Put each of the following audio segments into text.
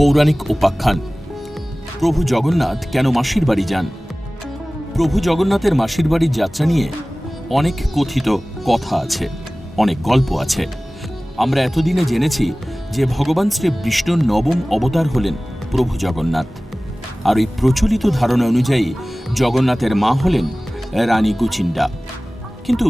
পৌরাণিক উপাখ্যান। প্রভু জগন্নাথ কেন মাসির বাড়ি যান? প্রভু জগন্নাথের মাসির বাড়ির যাত্রা নিয়ে অনেক কথিত কথা আছে, অনেক গল্প আছে। আমরা এতদিনে জেনেছি যে ভগবান শ্রী বিষ্ণুর নবম অবতার হলেন প্রভু জগন্নাথ। আর ওই প্রচলিত ধারণা অনুযায়ী জগন্নাথের মা হলেন রানী গুচিন্ডা কিন্তু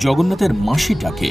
জগন্নাথের মাসিটাকে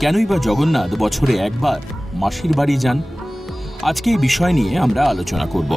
কেনই বা জগন্নাথ বছরে একবার মাসির বাড়ি যান? আজকে এই বিষয় নিয়ে আমরা আলোচনা করব।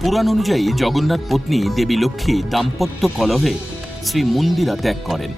পুরাণ অনুযায়ী জগন্নাথ পত্নী দেবী লক্ষ্মী দাম্পত্য কলহে শ্রী মন্দিরা ত্যাগ করেন।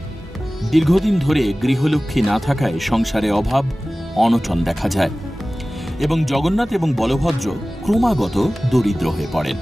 দীর্ঘদিন ধরে গৃহলক্ষ্মী না থাকায় সংসারে অভাব, অনটন দেখা যায় এবং জগন্নাথ এবং বলভদ্র ক্রমাগত দরিদ্র হয়ে পড়েন।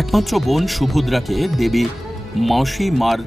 একমাত্র বোন সুভদ্রাকে দেবী মাসি মার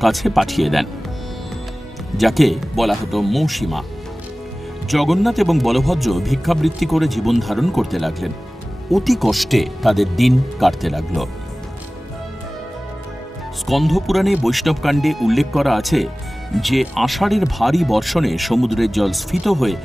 কাছে পাঠিয়ে দেন, যাকে বলা হতো মৌসিমা। জগন্নাথ এবং বলভদ্র ভিক্ষাবৃত্তি করে জীবন ধারণ করতে লাগলেন। অতি কষ্টে তাদের দিন কাটতে লাগল। স্কন্ধপুরাণে বৈষ্ণবকাণ্ডে উল্লেখ করা আছে যে আষাঢ়ের ভারী বর্ষণে সমুদ্রের জল স্ফীত হয়ে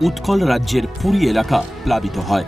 উৎকল রাজ্যের পুরী এলাকা প্লাবিত হয়।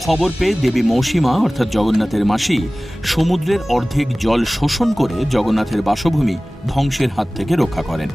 খবর পেয়ে দেবী মৌসিমা, অর্থাৎ জগন্নাথের মাসি, সমুদ্রের অর্ধেক জল শোষণ করে জগন্নাথের বাসভূমি ধ্বংসের হাত থেকে রক্ষা করেন।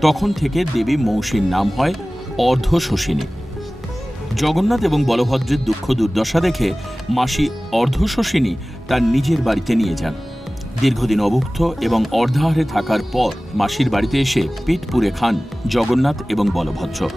তখন থেকে দেবী মৌসির নাম হয় অর্ধশোষিনী জগন্নাথ এবং বলভদ্রের দুঃখ দুর্দশা দেখে মাসি অর্ধশোষিনী তার নিজের বাড়িতে নিয়ে যান। দীর্ঘদিন অভুক্ত এবং অর্ধাহারে থাকার পর মাসির বাড়িতে এসে পেট পুড়ে খান জগন্নাথ এবং বলভদ্র।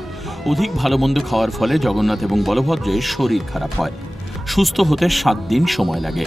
অধিক ভালো মন্দ খাওয়ার ফলে জগন্নাথ এবং বলভদ্রের শরীর খারাপ হয়। সুস্থ হতে সাত দিন সময় লাগে।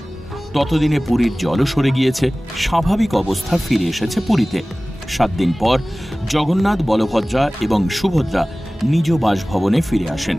ততদিনে পুরীর জলও সরে গিয়েছে, স্বাভাবিক অবস্থা ফিরে এসেছে পুরীতে। সাত দিন পর জগন্নাথ, বলভদ্রা এবং সুভদ্রা নিজ বাসভবনে ফিরে আসেন।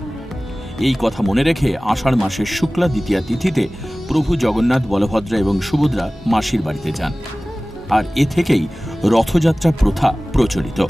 এই কথা মনে রেখে আষাঢ় মাসের শুক্লা দ্বিতীয়া তিথিতে প্রভু জগন্নাথ, বলভদ্রা এবং সুভদ্রা মাসির বাড়িতে যান। আর এ থেকেই রথযাত্রা প্রথা প্রচলিত।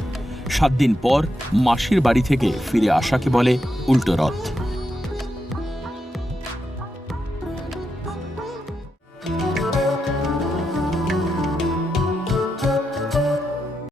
সাত দিন পর মাসির বাড়ি থেকে ফিরে আসাকে বলে উল্টো রথ।